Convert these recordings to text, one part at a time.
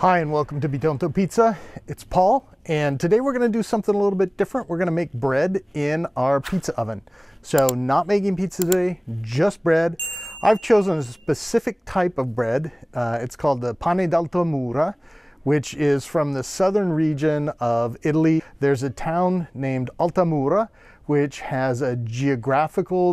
Hi and welcome to Bitonto Pizza. It's Paul and today we're going to do something a little bit different. We're going to make bread in our pizza oven. So not making pizza today, just bread. I've chosen a specific type of bread. Uh, it's called the pane d'Altamura, which is from the southern region of Italy. There's a town named Altamura, which has a geographical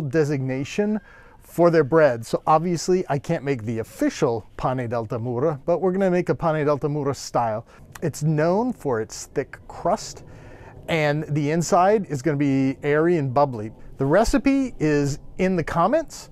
designation for their bread. So obviously I can't make the official pane d'Altamura, but we're gonna make a pane d'Altamura style. It's known for its thick crust and the inside is gonna be airy and bubbly. The recipe is in the comments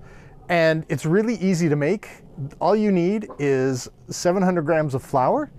and it's really easy to make. All you need is 700 grams of flour,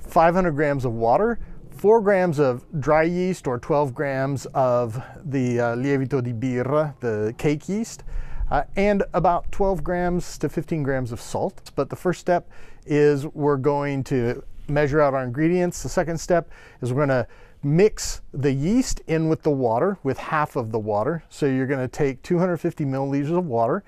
500 grams of water, 4 grams of dry yeast or 12 grams of the uh, lievito di birra, the cake yeast, uh, and about 12 grams to 15 grams of salt. But the first step is we're going to measure out our ingredients. The second step is we're going to mix the yeast in with the water with half of the water. So you're going to take 250 milliliters of water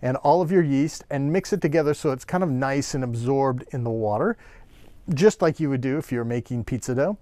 and all of your yeast and mix it together so it's kind of nice and absorbed in the water, just like you would do if you're making pizza dough.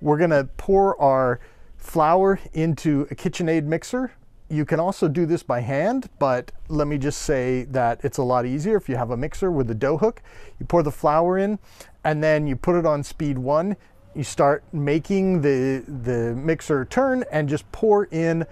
We're going to pour our flour into a KitchenAid mixer you can also do this by hand, but let me just say that it's a lot easier if you have a mixer with a dough hook. You pour the flour in and then you put it on speed one. You start making the, the mixer turn and just pour in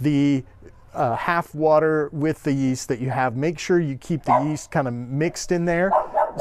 the uh, half water with the yeast that you have. Make sure you keep the yeast kind of mixed in there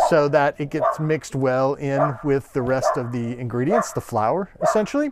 so that it gets mixed well in with the rest of the ingredients, the flour essentially.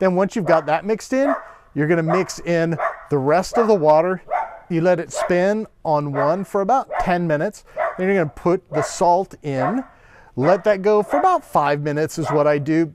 Then once you've got that mixed in, you're gonna mix in the rest of the water. You let it spin on one for about 10 minutes. Then you're gonna put the salt in. Let that go for about five minutes is what I do.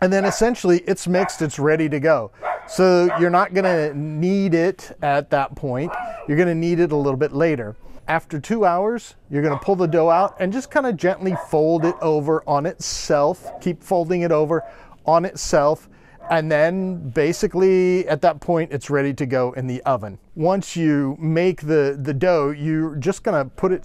And then essentially it's mixed, it's ready to go. So you're not gonna need it at that point. You're gonna need it a little bit later. After two hours, you're gonna pull the dough out and just kind of gently fold it over on itself. Keep folding it over on itself and then basically at that point, it's ready to go in the oven. Once you make the, the dough, you're just gonna put it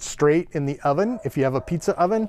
straight in the oven. If you have a pizza oven,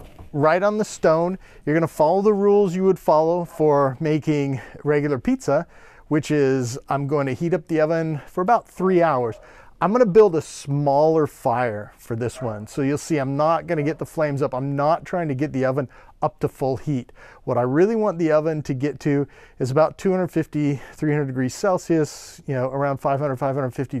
right on the stone. You're gonna follow the rules you would follow for making regular pizza, which is I'm going to heat up the oven for about three hours. I'm gonna build a smaller fire for this one. So you'll see I'm not gonna get the flames up. I'm not trying to get the oven up to full heat. What I really want the oven to get to is about 250, 300 degrees Celsius, you know, around 500, 550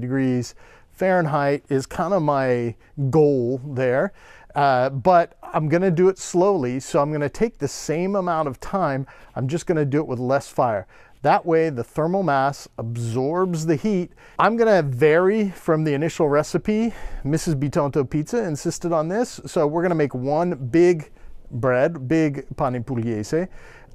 degrees Fahrenheit is kind of my goal there. Uh, but I'm gonna do it slowly, so I'm gonna take the same amount of time, I'm just gonna do it with less fire. That way the thermal mass absorbs the heat. I'm gonna vary from the initial recipe. Mrs. Bitonto Pizza insisted on this. So we're gonna make one big bread, big pane pugliese.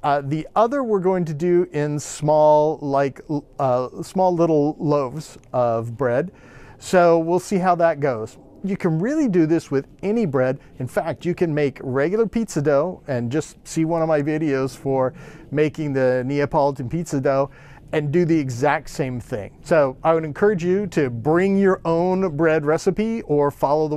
Uh, the other we're going to do in small, like uh, small little loaves of bread. So we'll see how that goes you can really do this with any bread. In fact, you can make regular pizza dough and just see one of my videos for making the Neapolitan pizza dough and do the exact same thing. So I would encourage you to bring your own bread recipe or follow the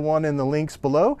one in the links below.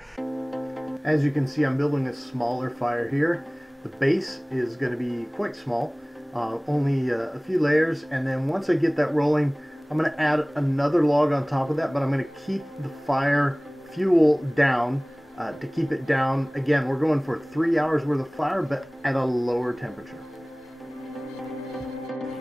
As you can see, I'm building a smaller fire here. The base is gonna be quite small, uh, only uh, a few layers. And then once I get that rolling, I'm going to add another log on top of that, but I'm going to keep the fire fuel down uh, to keep it down. Again, we're going for three hours worth of fire, but at a lower temperature.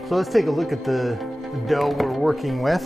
So let's take a look at the, the dough we're working with.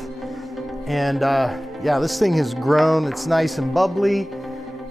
And uh, yeah, this thing has grown. It's nice and bubbly.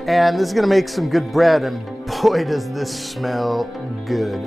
And this is gonna make some good bread. And boy, does this smell good.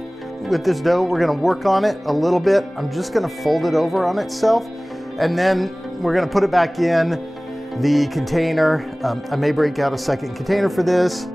With this dough, we're gonna work on it a little bit. I'm just gonna fold it over on itself and then we're gonna put it back in the container. Um, I may break out a second container for this.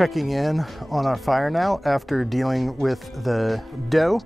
Checking in on our fire now after dealing with the dough.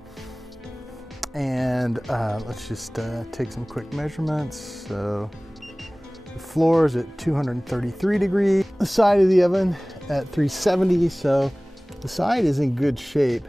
And uh, let's just uh, take some quick measurements. So the floor is at 233 degrees, the side of the oven at 370, so the side is in good shape.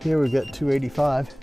Here we've got 285.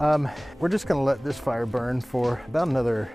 Um, we're just gonna let this fire burn for about another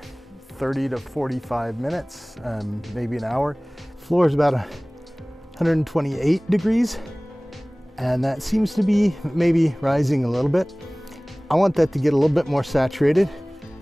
30 to 45 minutes, um, maybe an hour. Floor is about 128 degrees, and that seems to be maybe rising a little bit. I want that to get a little bit more saturated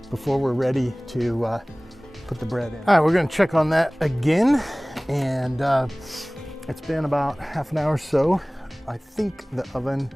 before we're ready to uh, put the bread in. All right, we're gonna check on that again, and uh, it's been about half an hour or so. I think the oven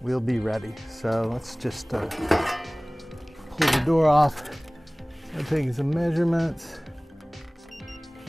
will be ready. So let's just uh, pull the door off. I'm taking some measurements.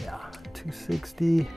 Yeah, 260,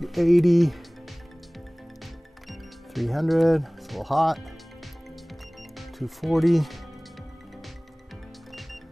280, 300, it's a little hot, 240,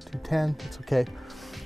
210, it's okay.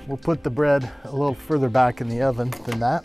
We'll put the bread a little further back in the oven than that,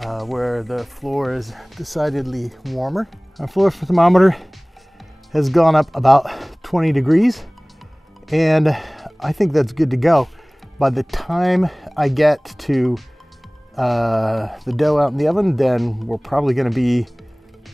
uh, where the floor is decidedly warmer. Our floor thermometer has gone up about 20 degrees and I think that's good to go. By the time I get to uh, the dough out in the oven, then we're probably gonna be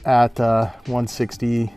at uh, 160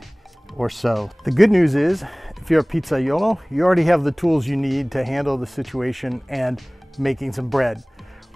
or so. The good news is, if you're a pizzaiolo, you already have the tools you need to handle the situation and making some bread.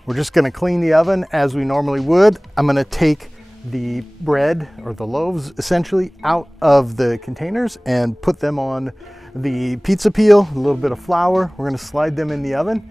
We're just gonna clean the oven as we normally would. I'm gonna take the bread or the loaves essentially out of the containers and put them on the pizza peel, a little bit of flour. We're gonna slide them in the oven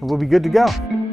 and we'll be good to go.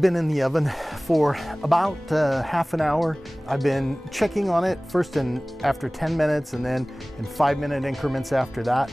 Been in the oven for about uh, half an hour. I've been checking on it first in after 10 minutes and then in five minute increments after that.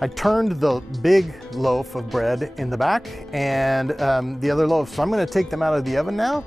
I turned the big loaf of bread in the back and um, the other loaf. So I'm gonna take them out of the oven now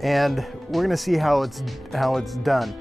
and we're gonna see how it's, how it's done.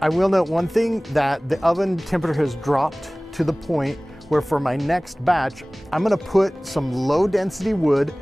I will note one thing that the oven temperature has dropped to the point where for my next batch, I'm gonna put some low density wood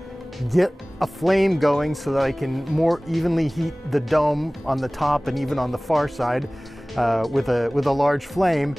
get a flame going so that I can more evenly heat the dome on the top and even on the far side uh, with, a, with a large flame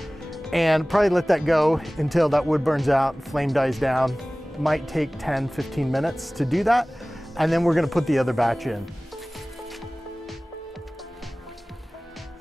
and probably let that go until that wood burns out, flame dies down. Might take 10, 15 minutes to do that. And then we're gonna put the other batch in.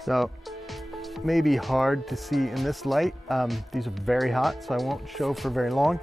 So maybe hard to see in this light. Um, these are very hot, so I won't show for very long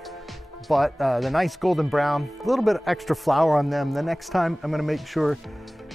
but uh, the nice golden brown, a little bit of extra flour on them. The next time I'm gonna make sure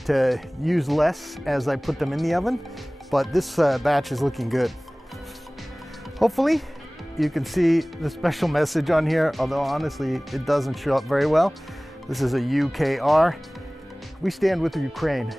to use less as I put them in the oven, but this uh, batch is looking good. Hopefully you can see the special message on here, although honestly it doesn't show up very well. This is a UKR. We stand with Ukraine.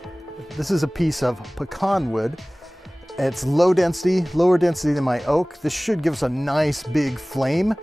This is a piece of pecan wood. It's low density, lower density than my oak. This should give us a nice big flame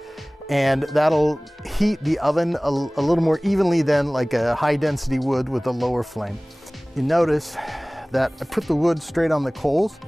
and that'll heat the oven a, a, little more evenly than like a high density wood with a lower flame. You notice that I put the wood straight on the coals.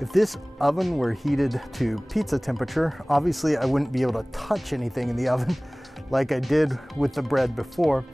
If this oven were heated to pizza temperature, obviously I wouldn't be able to touch anything in the oven like I did with the bread before.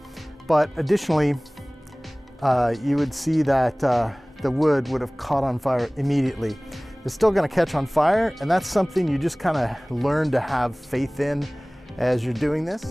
But additionally, uh, you would see that uh, the wood would have caught on fire immediately. It's still gonna catch on fire, and that's something you just kind of learn to have faith in as you're doing this.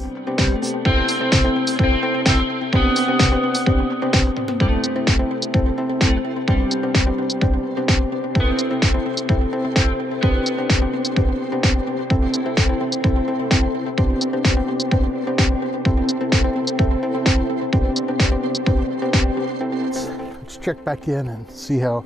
Let's check back in and see how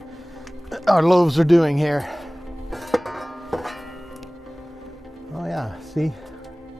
our loaves are doing here. Oh yeah, see?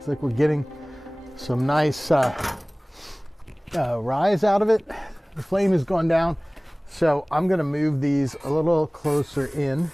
Like we're getting some nice uh, uh, rise out of it. The flame has gone down. So I'm gonna move these a little closer in.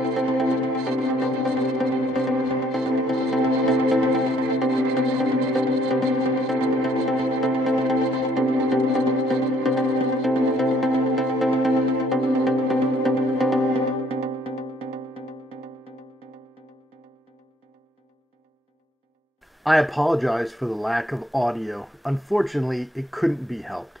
I apologize for the lack of audio. Unfortunately, it couldn't be helped.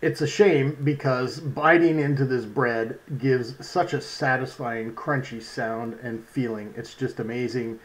It's a shame because biting into this bread gives such a satisfying, crunchy sound and feeling. It's just amazing.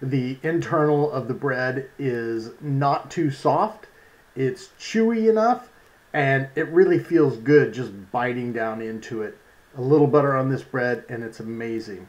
The internal of the bread is not too soft, it's chewy enough, and it really feels good just biting down into it. A little butter on this bread, and it's amazing.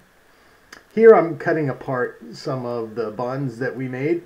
Here I'm cutting apart some of the buns that we made.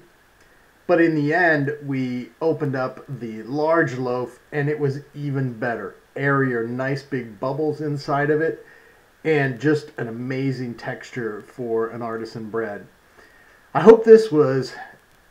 But in the end, we opened up the large loaf and it was even better. Airier, nice big bubbles inside of it, and just an amazing texture for an artisan bread. I hope this was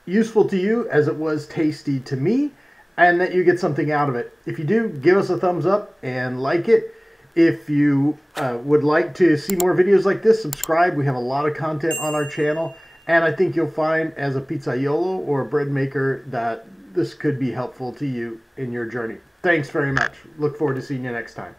useful to you as it was tasty to me and that you get something out of it. If you do, give us a thumbs up and like it. If you uh, would like to see more videos like this, subscribe. We have a lot of content on our channel. And I think you'll find as a pizzaiolo or a bread maker that this could be helpful to you in your journey. Thanks very much. Look forward to seeing you next time.